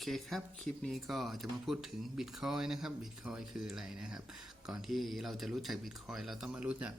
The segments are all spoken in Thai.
เคครับ คลิปนี้ก็จะมาพูดถึงบิตคอยนะครับบิตคอยคืออะไรนะครับ ก่อนที่เราจะรู้จักบิตคอยเราต้องมารู้จัก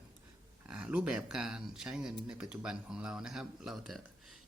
รูปแบบการใช้เงินในปัจจุบันของเรานะครับ เราจะ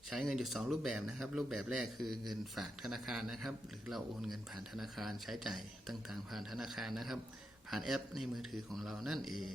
ใช้เงินอยู่สองรูปแบบนะครับ รูปแบบแรกคือเงินฝากธนาคารนะครับ หรือเราโอนเงินผ่านธนาคารใช้จ่ายต่างๆ ผ่านธนาคารนะครับ ผ่านแอปในมือถือของเรานั่นเอง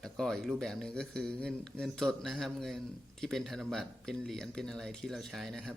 แล้วก็อีกรูปแบบหนึ่งก็คือเงินเงินสดนะครับ เงินที่เป็นธนบัตรเป็นเหรียญเป็นอะไรที่เราใช้นะครับ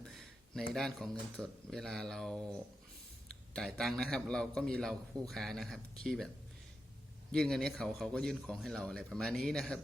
ในด้านของเงินสดเวลาเราจ่ายตังค์นะครับ เราก็มีเราผู้ค้านะครับที่แบบยื่นเงินให้เขาเขาก็ยื่นของให้เราอะไรประมาณนี้นะครับ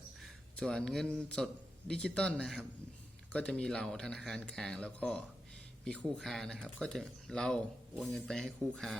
ส่วนเงินสดดิจิตอลนะครับ ก็จะมีเราธนาคารกลางแล้วก็มีคู่ค้านะครับ ก็จะเราโอนเงินไปให้คู่ค้า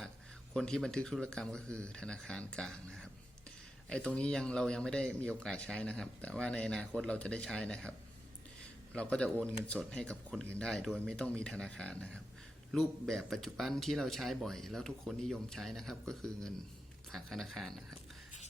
คนที่บันทึกธุรกรรมก็คือธนาคารกลางนะครับไอ้ตรงนี้ยังเรายังไม่ได้มีโอกาสใช้นะครับ แต่ว่าในอนาคตเราจะได้ใช้นะครับ เราก็จะโอนเงินสดให้กับคนอื่นได้ โดยไม่ต้องมีธนาคารนะครับ รูปแบบปัจจุบันที่เราใช้บ่อย แล้วทุกคนนิยมใช้นะครับ ก็คือเงินฝากธนาคารนะครับ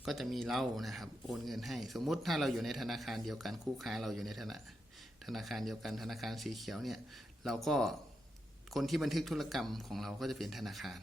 ก็จะมีเรานะครับ โอนเงินให้ สมมุติถ้าเราอยู่ในธนาคารเดียวกันคู่ค้าเราอยู่ในธนาธนาคารเดียวกันธนาคารสีเขียวเนี่ย เราก็คนที่บันทึกธุรกรรมของเราก็จะเป็นธนาคาร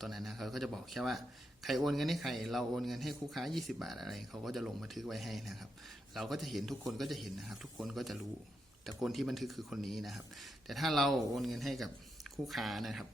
ตอนนั้นนะเขาก็จะบอกแค่ว่าใครโอนเงินให้ใคร เราโอนเงินให้คู่ค้า 20 บาทอะไร เขาก็จะลงบันทึกไว้ให้นะครับ เราก็จะเห็นทุกคนก็จะเห็นนะครับ ทุกคนก็จะรู้ แต่คนที่บันทึกคือคนนี้นะครับ แต่ถ้าเราโอนเงินให้กับคู่ค้านะครับ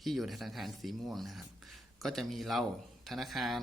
ที่อยู่ในธนาคารสีม่วงนะครับ ก็จะมีเราธนาคาร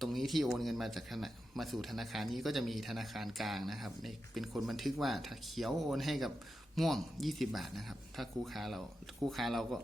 ตรงนี้ที่โอนเงินมาจากธนามาสู่ธนาคารนี้ก็จะมีธนาคารกลางนะครับเป็นคนบันทึกว่าถ้าเขียวโอนให้กับม่วง 20 บาทนะครับ ถ้าคู่ค้าเราคู่ค้าเราก็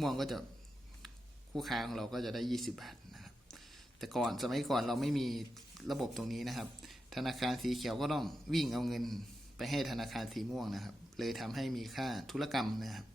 ม่วงก็จะคู่ค้าของเราก็จะได้ 20 บาทนะครับ แต่ก่อนสมัยก่อนเราไม่มีระบบตรงนี้นะครับ ธนาคารสีเขียวก็ต้องวิ่งเอาเงิน ไปให้ธนาคารสีม่วงนะครับ เลยทำให้มีค่าธุรกรรมนะครับ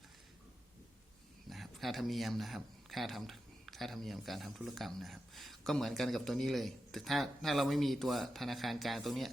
นะครับ ค่าธรรมเนียมนะครับ ค่าทำค่าธรรมเนียมการทำธุรกรรมนะครับ ก็เหมือนกันกับตัวนี้เลย แต่ถ้าถ้าเราไม่มีตัวธนาคารกลางตรงเนี้ย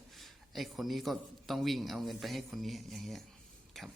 ไอ้คนนี้ก็ต้องวิ่งเอาเงินไปให้คนนี้อย่างเงี้ยครับ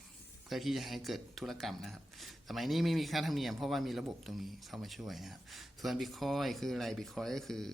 เพื่อที่จะให้เกิดธุรกรรมนะครับ สมัยนี้ไม่มีค่าธรรมเนียมเพราะว่ามีระบบตรงนี้เข้ามาช่วยนะครับ ส่วนบิตคอยคืออะไรบิตคอยก็คือ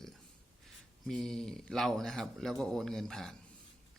มีเรานะครับ แล้วก็โอนเงินผ่าน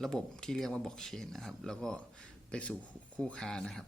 ระบบที่เรียกว่าบล็อกเชนนะครับ แล้วก็ไปสู่คู่ค้านะครับ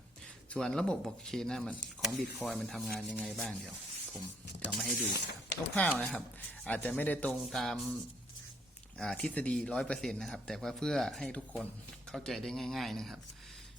ส่วนระบบบล็อกเชนนะมันของบิตคอยมันทำงานยังไงบ้างเดี๋ยว ผมจะมาให้ดูครับคร่าวๆนะครับ อาจจะไม่ได้ตรงตามทฤษฎีร้อยเปอร์เซ็นต์นะครับ แต่ว่าเพื่อให้ทุกคนเข้าใจได้ง่าย ๆนะครับ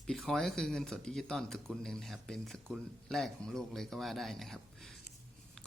บิตคอยก็คือเงินสดดิจิตอลสกุลหนึ่งนะครับ เป็นสกุลแรกของโลกเลยก็ว่าได้นะครับ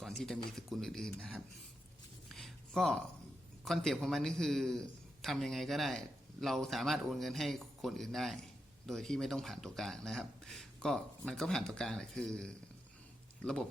ก่อนที่จะมีสกุลอื่นๆนะครับ ก็คอนเซปต์ของมันก็คือทำยังไงก็ได้ เราสามารถโอนเงินให้คนอื่นได้ โดยที่ไม่ต้องผ่านตัวกลางนะครับ ก็มันก็ผ่านตัวกลางแหละคือ ระบบ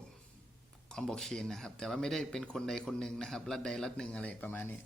ของบอกเชนนะครับ แต่ว่าไม่ได้เป็นคนใดคนหนึ่งนะครับ รัฐใดรัฐหนึ่งอะไรประมาณนี้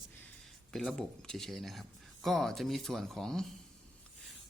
เป็นระบบเฉยๆนะครับ ก็จะมีส่วนของ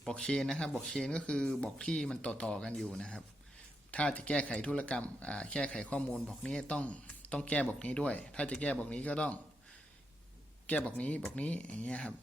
บอกเชนนะครับบอกเชนก็คือบอกที่มันต่อๆกันอยู่นะครับ ถ้าจะแก้ไขธุรกรรมอ่าแก้ไขข้อมูลบอกนี้ต้องต้องแก้บอกนี้ด้วย ถ้าจะแก้บอกนี้ก็ต้อง แก้บอกนี้บอกนี้อย่างเงี้ยครับ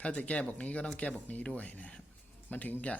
ถ้าจะแก้บอกนี้ก็ต้องแก้บอกนี้ด้วยนะครับ มันถึงจะ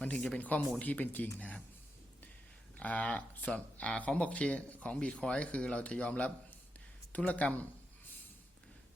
มันถึงจะเป็นข้อมูลที่เป็นจริงนะครับอ่าส่วนอ่าของบอกเชนของบีคอยคือเราจะยอมรับธุรกรรม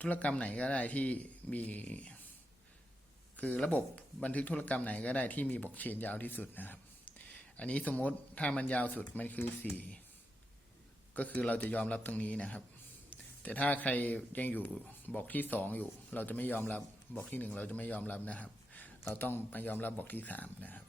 ธุรกรรมไหนก็ได้ที่มีคือระบบบันทึกธุรกรรมไหนก็ได้ที่มีบล็อกเชนยาวที่สุดนะครับ อันนี้สมมติถ้ามันยาวสุดมันคือสี่ก็คือเราจะยอมรับตรงนี้นะครับ แต่ถ้าใครยังอยู่บล็อกที่สองอยู่ เราจะไม่ยอมรับ บอกที่หนึ่งเราจะไม่ยอมรับนะครับ เราต้องมายอมรับบอกที่สามนะครับ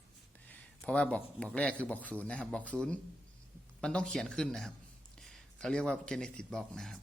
เพราะว่าบอกบอกแรกคือบอกศูนย์นะครับ บอกศูนย์มันต้องเขียนขึ้นนะครับเขาเรียกว่า genesis block นะครับ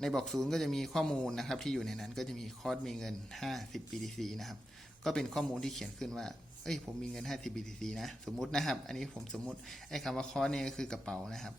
ในบอกศูนย์ก็จะมีข้อมูลนะครับ ที่อยู่ในนั้นก็จะมีคอร์สมีเงิน 50 BTC นะครับ ก็เป็นข้อมูลที่เขียนขึ้นว่าเอ้ยผมมีเงิน 50 BTC นะสมมุตินะครับ อันนี้ผมสมมุติไอ้คำว่าคอร์สเนี่ยก็คือกระเป๋านะครับ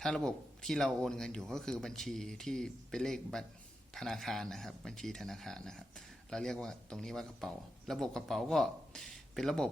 ถ้าระบบที่เราโอนเงินอยู่ก็คือบัญชีที่เป็นเลขบัตร ธนาคารนะครับ บัญชีธนาคารนะครับ เราเรียกว่าตรงนี้ว่ากระเป๋า ระบบกระเป๋าก็เป็นระบบ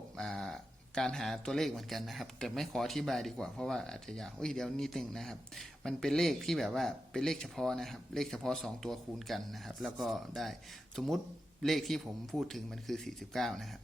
าการหาตัวเลขเหมือนกันนะครับ แต่ไม่ขออธิบายดีกว่าเพราะว่าอาจจะยาวเอ้ยเดี๋ยวนิดนึงนะครับ มันเป็นเลขที่แบบว่าเป็นเลขเฉพาะนะครับ เลขเฉพาะ 2 ตัวคูณกันนะครับ แล้วก็ได้สมมุติเลขที่ผมพูดถึงมันคือ 49 นะครับ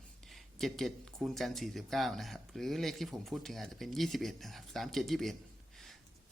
77 คูณกัน 49 นะครับ หรือเลขที่ผมพูดถึงอาจจะเป็น 21 นะครับ 37 21ส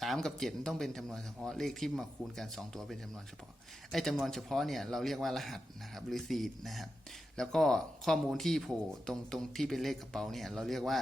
ามกับเจ็ดต้องเป็นจำนวนเฉพาะเลขที่มาคูณกันสองตัวเป็นจำนวนเฉพาะไอ้จำนวนเฉพาะเนี่ยเราเรียกว่ารหัสนะครับหรือซีดนะครับ แล้วก็ข้อมูลที่โผล่ตรงตรงที่เป็นเลขกระเป๋าเนี่ยเราเรียกว่า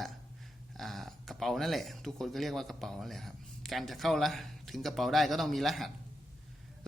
กระเป๋านั่นแหละ ทุกคนก็เรียกว่ากระเป๋านั่นแหละครับการจะเข้าละถึงกระเป๋าได้ก็ต้องมีรหัส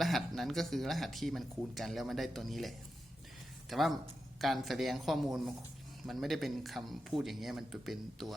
รหัสนั้นก็คือรหัสที่มันคูณกันแล้วมันได้ตัวนี้แหละ แต่ว่าการแสดงข้อมูลมันไม่ได้เป็นคำพูดอย่างเงี้ยมันเป็นตัว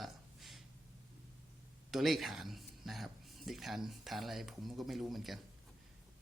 ตัวเลขฐานนะครับ เลขฐานฐานอะไรผมก็ไม่รู้เหมือนกัน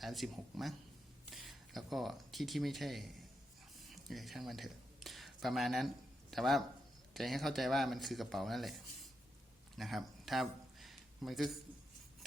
ฐานสิบหกมั้งแล้วก็ที่ที่ไม่ใช่ช่างมันเถอะ ประมาณนั้น แต่ว่าจะให้เข้าใจว่ามันคือกระเป๋านั่นแหละนะครับ ถ้ามันก็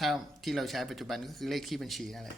ถ้าที่เราใช้ปัจจุบันก็คือเลขที่บัญชีนั่นแหละ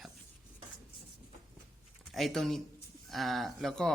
ครับ ไอ้ตรงนี้อ่าแล้วก็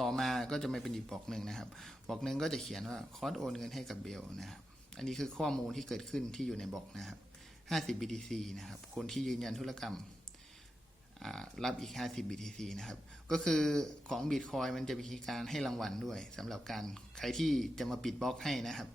ต่อมาก็จะไม่เป็นอีกบอกหนึ่งนะครับ บอกหนึ่งก็จะเขียนว่าคอร์สโอนเงินให้กับเบลนะครับ อันนี้คือข้อมูลที่เกิดขึ้นที่อยู่ในบอกนะครับ 50 BTC นะครับ คนที่ยืนยันธุรกรรมรับอีก 50 BTC นะครับ ก็คือของ Bitcoin มันจะมีการให้รางวัลด้วยสำหรับการใครที่จะมาปิดบล็อกให้นะครับ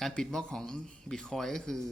การปิดบล็อกของ Bitcoin ก็คือ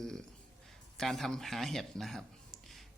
การทำหาเห็ดนะครับ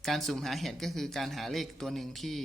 การสุ่มหาเห็ดก็คือการหาเลขตัวหนึ่งที่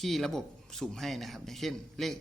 ที่ระบบสุ่มให้นะครับ อย่างเช่นเลข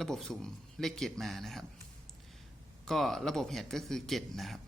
ระบบสุ่มเลขเจ็ดมานะครับ ก็ระบบเห็ดก็คือเจ็ดนะครับ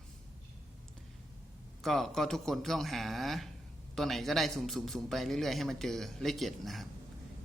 ก็ก็ทุกคนต้องหาตัวไหนก็ได้สุ่มสุ่มสุ่มไปเรื่อยๆให้มันเจอเลขเจ็ดนะครับ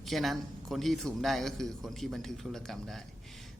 แค่นั้นคนที่สุ่มได้ก็คือคนที่บันทึกธุรกรรมได้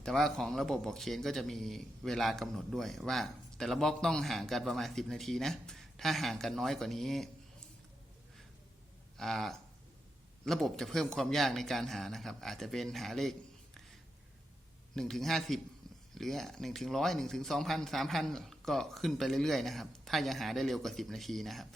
แต่ว่าของระบบบล็อกเชนก็จะมีเวลากำหนดด้วยว่า แต่ละบล็อกต้องห่างกันประมาณ 10 นาทีนะ ถ้าห่างกันน้อยกว่านี้ระบบจะเพิ่มความยากในการหานะครับ อาจจะเป็นหาเลข1ถึงห้าสิบ หรือ1ถึง100 1ถึง2,000 3,000ก็ขึ้นไปเรื่อยๆนะครับ ถ้ายังหาได้เร็วกว่า10นาทีนะครับ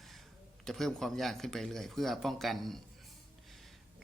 จะเพิ่มความยากขึ้นไปเรื่อยเพื่อป้องกัน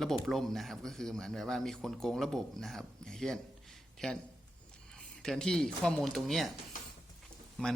ระบบล่มนะครับ ก็คือเหมือนแบบว่ามีคนโกงระบบนะครับ อย่างเช่นแทนแทนที่ข้อมูลตรงเนี้ยมัน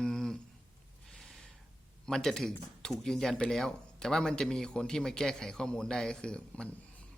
มันจะถึงถูกยืนยันไปแล้ว แต่ว่ามันจะมีคนที่มาแก้ไขข้อมูลได้ก็คือ มัน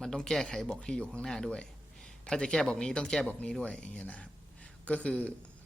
มันต้องแก้ไขบอกที่อยู่ข้างหน้าด้วย ถ้าจะแก้บอกนี้ต้องแก้บอกนี้ด้วยอย่างเงี้ยนะครับ ก็คือ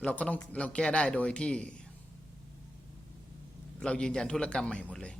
เราก็ต้องเราแก้ได้โดยที่ เรายืนยันธุรกรรมใหม่หมดเลย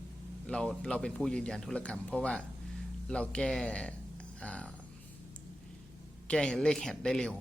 เราเราเป็นผู้ยืนยันธุรกรรม เพราะว่าเราแก้แก้เลขแฮดได้เร็ว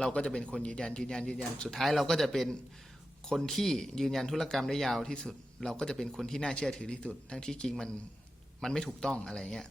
เราก็จะเป็นคนยืนยันยืนยันยืนยันสุดท้ายเราก็จะเป็นคนที่ยืนยันธุรกรรมได้ยาวที่สุด เราก็จะเป็นคนที่น่าเชื่อถือที่สุด ทั้งที่จริงมันมันไม่ถูกต้องอะไรเงี้ย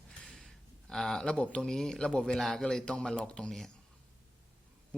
ระบบตรงนี้ระบบเวลาก็เลยต้องมาล็อกตรงนี้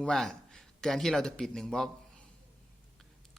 ว่า การที่เราจะปิดหนึ่งบล็อก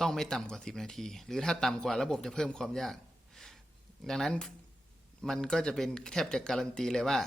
ต้องไม่ต่ำกว่า 10 นาที หรือถ้าต่ำกว่าระบบจะเพิ่มความยาก ดังนั้นมันก็จะเป็นแทบจะการันตีเลยว่า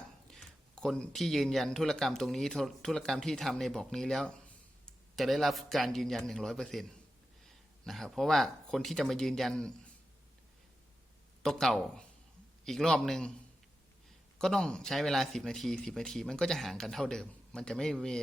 คนที่ยืนยันธุรกรรมตรงนี้ธุรกรรมที่ทำในบอกนี้แล้ว จะได้รับการยืนยัน 100%นะครับเพราะว่าคนที่จะมายืนยันตัวเก่าอีกรอบหนึ่งก็ต้องใช้เวลา 10 นาที 10 นาที มันก็จะห่างกันเท่าเดิม มันจะไม่มี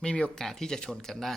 ไม่มีโอกาสที่จะชนกันได้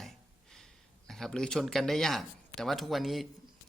นะครับหรือชนกันได้ยาก แต่ว่าทุกวันนี้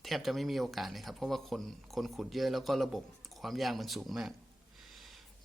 แทบจะไม่มีโอกาสเลยครับเพราะว่าคนคนขุดเยอะแล้วก็ระบบความยากมันสูงมาก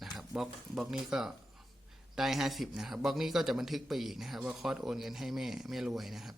นะครับบล็อกบล็อกนี้ก็ได้ 50นะครับบล็อกนี้ก็จะบันทึกไปอีกนะครับ ว่าคอร์สโอนเงินให้แม่แม่รวยนะครับ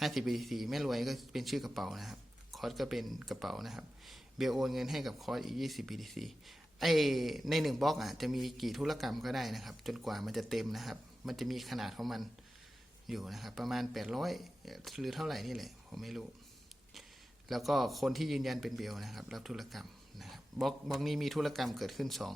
50 BTC แม่รวยก็เป็นชื่อกระเป๋านะครับคอร์สก็เป็นกระเป๋านะครับเบลโอนเงินให้กับคอร์สอีก 20 BTC ไอในหนึ่งบล็อกอะจะมีกี่ธุรกรรมก็ได้นะครับ จนกว่ามันจะเต็มนะครับ มันจะมีขนาดของมัน อยู่นะครับ ประมาณ 800 หรือเท่าไหร่นี่แหละผมไม่รู้ แล้วก็คนที่ยืนยันเป็นเบลนะครับ รับธุรกรรมนะครับบล็อกบล็อกนี้มีธุรกรรมเกิดขึ้นสอง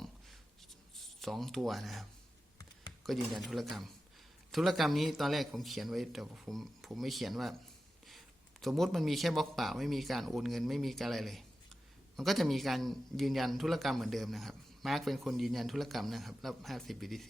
สองตัวนะครับ ก็ยืนยันธุรกรรม ธุรกรรมนี้ตอนแรกผมเขียนไว้แต่ผมผมไม่เขียนว่า สมมุติมันมีแค่บล็อกเปล่าไม่มีการโอนเงินไม่มีการอะไรเลย มันก็จะมีการยืนยันธุรกรรมเหมือนเดิมนะครับมาร์กเป็นคนยืนยันธุรกรรมนะครับรับ 50 BTC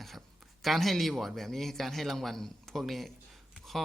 นะครับ การให้รีวอร์ดแบบนี้การให้รางวัลพวกนี้ข้อ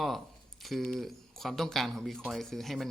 คือความต้องการของบิตคอยคือให้มัน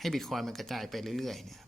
ให้บิตคอยมันกระจายไปเรื่อยๆเนี่ย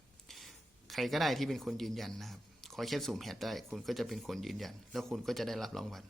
ใครก็ได้ที่เป็นคนยืนยันนะครับ ขอแค่สุ่มแฮดได้คุณก็จะเป็นคนยืนยัน แล้วคุณก็จะได้รับรางวัล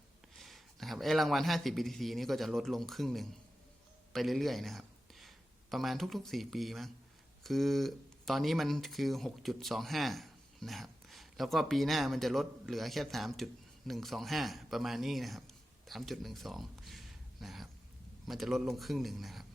นะครับไอ้รางวัล 50 BTC นี้ก็จะลดลงครึ่งหนึ่งไปเรื่อยๆนะครับ ประมาณทุก ๆ 4 ปีมั้งคือตอนนี้มันคือ 6.25 นะครับ แล้วก็ปีหน้ามันจะลดเหลือแค่ 125 ประมาณนี้นะครับ 3.12 นะครับ มันจะลดลงครึ่งหนึ่งนะครับ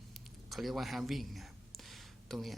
เขาเรียกว่า halving นะครับ ตรงนี้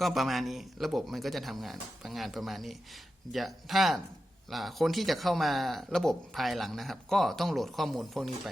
ก็ประมาณนี้ ระบบมันก็จะทำงานทำงานประมาณนี้อย่าถ้าอ่าคนที่จะเข้ามาระบบภายหลังนะครับ ก็ต้องโหลดข้อมูลพวกนี้ไป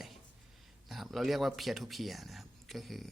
นะครับ เราเรียกว่า peer to peer นะครับ ก็คือ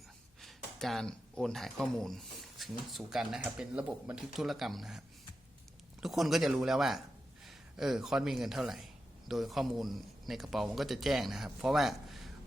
การโอนถ่ายข้อมูลถึงสู่กันนะครับ เป็นระบบบันทึกธุรกรรมนะครับ ทุกคนก็จะรู้แล้วว่า เออคอสมีเงินเท่าไหร่ โดยข้อมูลในกระเป๋ามันก็จะแจ้งนะครับ เพราะว่า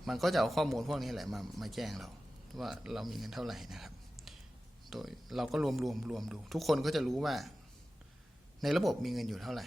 มันก็จะเอาข้อมูลพวกนี้แหละมามาแจ้งเรา ว่าเรามีเงินเท่าไหร่นะครับ โดยเราก็รวมรวมรวมดู ทุกคนก็จะรู้ว่า ในระบบมีเงินอยู่เท่าไหร่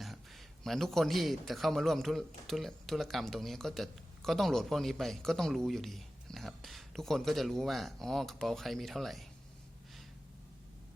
นะครับ เหมือนทุกคนที่จะเข้ามาร่วมธุธุธุรกรรมตรงนี้ก็จะก็ต้องโหลดพวกนี้ไป ก็ต้องรู้อยู่ดีนะครับ ทุกคนก็จะรู้ว่าอ๋อกระเป๋าใครมีเท่าไหร่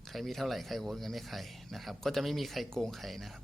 ใครมีเท่าไหร่ใครโอนเงินให้ใครนะครับ ก็จะไม่มีใครโกงใครนะครับ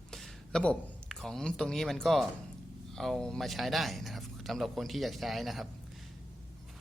ระบบของตรงนี้มันก็เอามาใช้ได้นะครับสำหรับคนที่อยากใช้นะครับ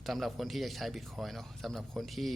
สำหรับคนที่อยากใช้บิตคอยเนาะสำหรับคนที่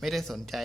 ไม่ได้สนใจ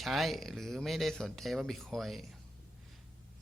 ใช้หรือไม่ได้สนใจว่าบิตคอย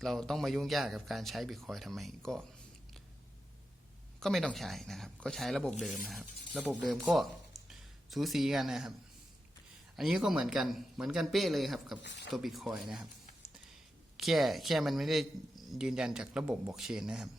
เราต้องมายุ่งยากกับการใช้บิตคอยทำไมก็ ก็ไม่ต้องใช้นะครับ ก็ใช้ระบบเดิมนะครับ ระบบเดิมก็สูสีกันนะครับ อันนี้ก็เหมือนกันเหมือนกันเป๊ะเลยครับกับตัวบิตคอยนะครับ แค่แค่มันไม่ได้ ยืนยันจากระบบบล็อกเชนนะครับ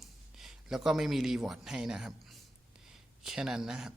แล้วก็ไม่มีรีวอร์ดให้นะครับ แค่นั้นนะครับ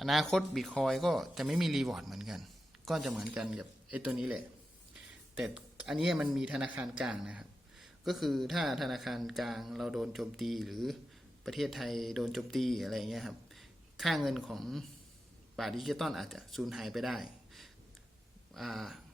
อนาคตบิตคอยก็จะไม่มีรีวอร์ดเหมือนกัน ก็จะเหมือนกันกับไอ้ตัวนี้แหละ แต่อันนี้มันมีธนาคารกลางนะครับ ก็คือถ้าธนาคารกลางเราโดนโจมตีหรือประเทศไทยโดนโจมตีอะไรเงี้ยครับ ค่าเงินของบาทดิจิตอลอาจจะสูญหายไปได้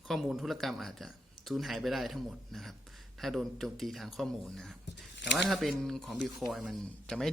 ข้อมูลธุรกรรมอาจจะสูญหายไปได้ทั้งหมดนะครับ ถ้าโดนโจมตีทางข้อมูลนะครับ แต่ว่าถ้าเป็นของบิตคอยมันจะไม่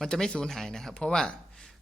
มันจะไม่สูญหายนะครับ เพราะว่า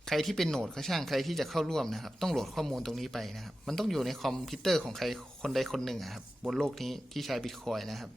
ใครที่เป็นโหนดก็ช่างใครที่จะเข้าร่วมนะครับ ต้องโหลดข้อมูลตรงนี้ไปนะครับ มันต้องอยู่ในคอมพิวเตอร์ของใครคนใดคนหนึ่งครับ บนโลกนี้ที่ใช้บิตคอยนะครับ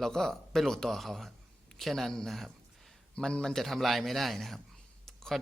เราก็ไปโหลดต่อเขาครับแค่นั้นนะครับ มันมันจะทำลายไม่ได้นะครับข้อ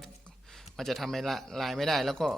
มันจะทำลายไม่ได้ แล้วก็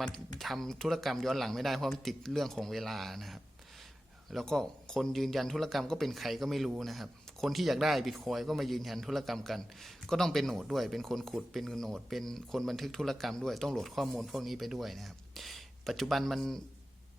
มันทำธุรกรรมย้อนหลังไม่ได้เพราะมันติดเรื่องของเวลานะครับ แล้วก็คนยืนยันธุรกรรมก็เป็นใครก็ไม่รู้นะครับ คนที่อยากได้บิตคอยก็มายืนยันธุรกรรมกัน ก็ต้องเป็นโหนดด้วย เป็นคนขุด เป็นโหนด เป็นคนบันทึกธุรกรรมด้วย ต้องโหลดข้อมูลพวกนี้ไปด้วยนะครับ ปัจจุบันมัน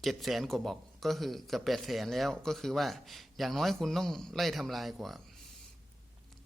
เจ็ดแสนกว่าบอกก็คือเกือบแปดแสนแล้ว ก็คือว่าอย่างน้อยคุณต้องไล่ทำลายกว่า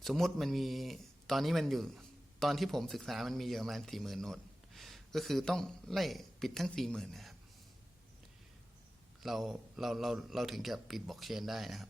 สมมุติมันมี ตอนนี้มันอยู่ ตอนที่ผมศึกษามันมีอยู่ประมาณสี่หมื่นโหนด ก็คือต้องไล่ปิดทั้งสี่หมื่นนะ เราเราเราเราถึงจะปิดบล็อกเชนได้นะครับ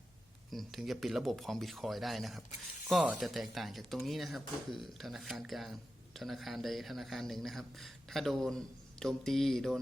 ถึงจะปิดระบบของบิตคอยได้นะครับ ก็จะแตกต่างจากตรงนี้นะครับ ก็คือธนาคารกลางธนาคารใดธนาคารหนึ่งนะครับ ถ้าโดนโจมตีโดน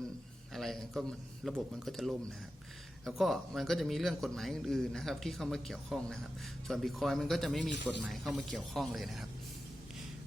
อะไรก็ระบบมันก็จะล่มนะครับ แล้วก็มันก็จะมีเรื่องกฎหมายอื่นๆนะครับ ที่เข้ามาเกี่ยวข้องนะครับ ส่วนบิตคอยมันก็จะไม่มีกฎหมายเข้ามาเกี่ยวข้องเลยนะครับ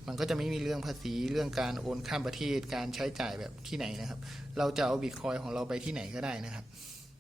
มันก็จะไม่มีเรื่องภาษีเรื่องการโอนข้ามประเทศการใช้จ่ายแบบที่ไหนนะครับ เราจะเอาบิตคอยของเราไปที่ไหนก็ได้นะครับ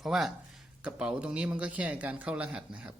ราะว่ากระเป๋าตรงนี้มันก็แค่การเข้ารหัสนะครับ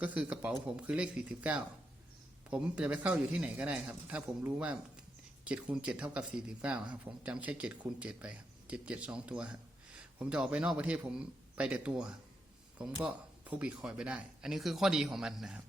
ก็คือกระเป๋าผมคือเลข 49 ผมจะไปเข้าอยู่ที่ไหนก็ได้ครับ ถ้าผมรู้ว่า7คูณ7เท่ากับ 49ครับผมจำแค่7คูณ7ไปครับ7 7 2ตัวครับผมจะออกไปนอกประเทศผมไปแต่ตัว ผมก็พกบิตคอยไปได้ อันนี้คือข้อดีของมันนะครับ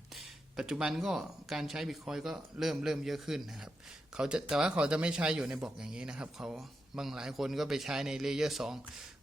ปัจจุบันก็การใช้บิตคอยก็เริ่มเริ่มเยอะขึ้นนะครับ เขาจะแต่ว่าเขาจะไม่ใช้อยู่ในบอกอย่างนี้นะครับ เขาบางหลายคนก็ไปใช้ในเลเยอร์สอง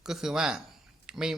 ก็คือว่า ไม่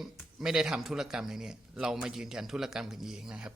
ไม่ได้ทำธุรกรรมในนี้เรามายืนยันธุรกรรมกันเองนะครับ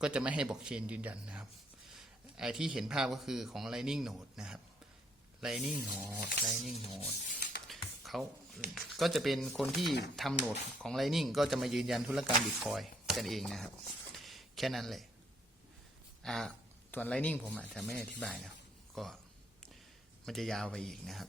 ก็จะไม่ให้บล็อกเชนยืนยันนะครับไอที่เห็นภาพก็คือของ Lightning Node นะครับ Lightning Node Lightning Node เขาก็จะเป็นคนที่ทำโหนดของ Lightning ก็จะมายืนยันธุรกรรมบิตคอยกันเองนะครับ แค่นั้นเลยอ่าส่วน Lightning ผมอาจจะไม่อธิบายนะก็มันจะยาวไปอีกนะครับ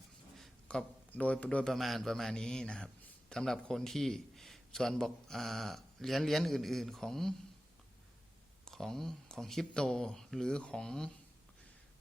ก็โดยโดยประมาณประมาณนี้นะครับ สำหรับคนที่ส่วนบอกอ่าเหรียญเหรียญอื่น ๆของของของคริปโตหรือของ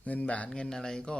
เงินบาทเงินอะไรก็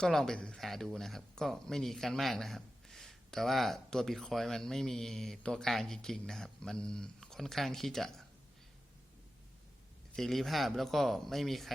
ก็ลองไปศึกษาดูนะครับ ก็ไม่หนีกันมากนะครับ แต่ว่าตัวบิตคอยมันไม่มีตัวกลางจริงๆนะครับ มันค่อนข้างที่จะเสรีภาพแล้วก็ไม่มีใคร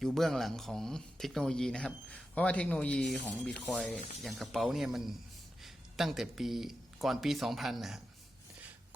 อยู่เบื้องหลังของเทคโนโลยีนะครับ เพราะว่าเทคโนโลยีของบิตคอยอย่างกระเป๋าเนี่ยมัน ตั้งแต่ปีก่อนปี 2000นะครับ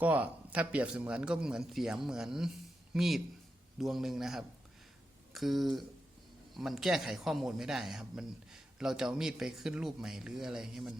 ก็ถ้าเปรียบเสมือนก็เหมือนเสียมเหมือนมีดดวงหนึ่งนะครับ คือมันแก้ไขข้อมูลไม่ได้ครับ มันเราจะเอามีดไปขึ้นรูปใหม่หรืออะไรที่มัน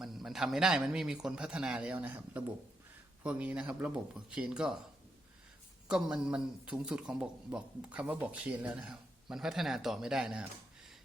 มันมันทำไม่ได้ มันไม่มีคนพัฒนาแล้วนะครับ ระบบพวกนี้นะครับ ระบบบล็อกเชนก็ ก็มันมันสูงสุดของบอกบอกคำว่าบอกเชนแล้วนะครับ มันพัฒนาต่อไม่ได้นะครับ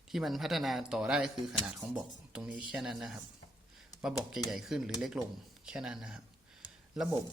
ที่มันพัฒนาต่อได้คือขนาดของบอกตรงนี้แค่นั้นนะครับ ว่าบอกจะใหญ่ขึ้นหรือเล็กลงแค่นั้นนะครับ ระบบ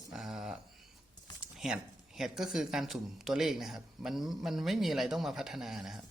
แฮดแฮดก็คือการสุ่มตัวเลขนะครับ มันมันไม่มีอะไรต้องมาพัฒนานะครับ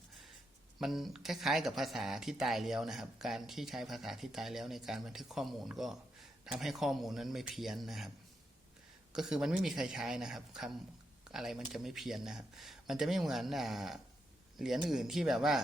มันคล้ายๆกับภาษาที่ตายแล้วนะครับ การที่ใช้ภาษาที่ตายแล้วในการบันทึกข้อมูลก็ทำให้ข้อมูลนั้นไม่เพี้ยนนะครับ ก็คือมันไม่มีใครใช้นะครับคำอะไรมันจะไม่เพี้ยนนะครับ มันจะไม่เหมือนอเหรียญอื่นที่แบบว่า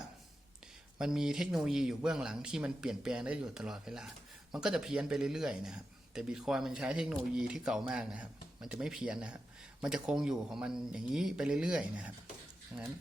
มันมีเทคโนโลยีอยู่เบื้องหลังที่มันเปลี่ยนแปลงได้อยู่ตลอดเวลา มันก็จะเพี้ยนไปเรื่อยๆนะครับ แต่บิตคอยมันใช้เทคโนโลยีที่เก่ามากนะครับ มันจะไม่เพี้ยนนะครับ มันจะคงอยู่ของมันอย่างนี้ไปเรื่อยๆนะครับดังนั้น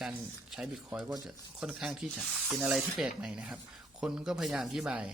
การใช้บิตคอยก็จะค่อนข้างที่จะเป็นอะไรที่แปลกใหม่นะครับ คนก็พยายามอธิบาย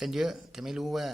กันเยอะ แต่ไม่รู้ว่า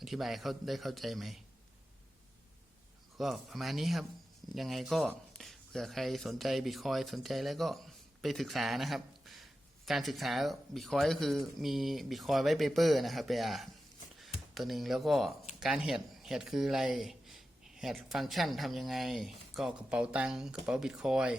อธิบายเขาได้เข้าใจไหม ก็ประมาณนี้ครับ ยังไงก็เผื่อใครสนใจบิตคอยสนใจแล้วก็ ไปศึกษานะครับ การศึกษาบิตคอยก็คือมีบิตคอยไว้เปเปอร์นะครับไปอ่านตัวหนึ่งแล้วก็การเฮดเฮดคืออะไรเฮดฟังก์ชันทำยังไง ก็กระเป๋าตังค์กระเป๋าบิตคอย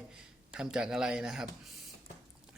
ทำจากอะไรนะครับ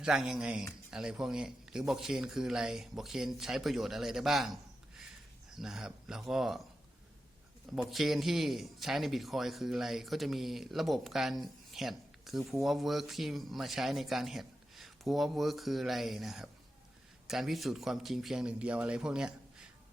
สร้างยังไงอะไรพวกนี้ หรือบล็อกเชนคืออะไรบล็อกเชนใช้ประโยชน์อะไรได้บ้างนะครับ แล้วก็บล็อกเชนที่ใช้ในบิตคอยคืออะไร ก็จะมีระบบการแฮด คือ proof of work ที่มาใช้ในการแฮด proof of work คืออะไรนะครับ การพิสูจน์ความจริงเพียงหนึ่งเดียวอะไรพวกนี้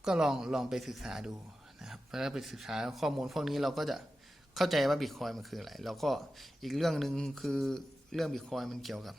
ก็ลองลองไปศึกษาดูนะครับถ้าไปศึกษาข้อมูลพวกนี้เราก็จะเข้าใจว่าบิตคอยมันคืออะไรแล้วก็อีกเรื่องหนึ่งคือเรื่องบิตคอยมันเกี่ยวกับ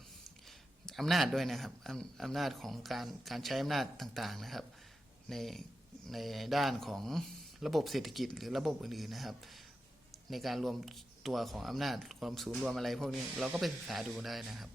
อำนาจด้วยนะครับอำอำนาจของการการใช้อำนาจต่างๆนะครับ ในในด้านของระบบเศรษฐกิจหรือระบบอื่นๆนะครับ ในการรวม ตัวของอำนาจความสูงรวมอะไรพวกนี้เราก็ไปศึกษาดูได้นะครับ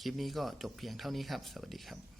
คลิปนี้ก็จบเพียงเท่านี้ครับ สวัสดีครับ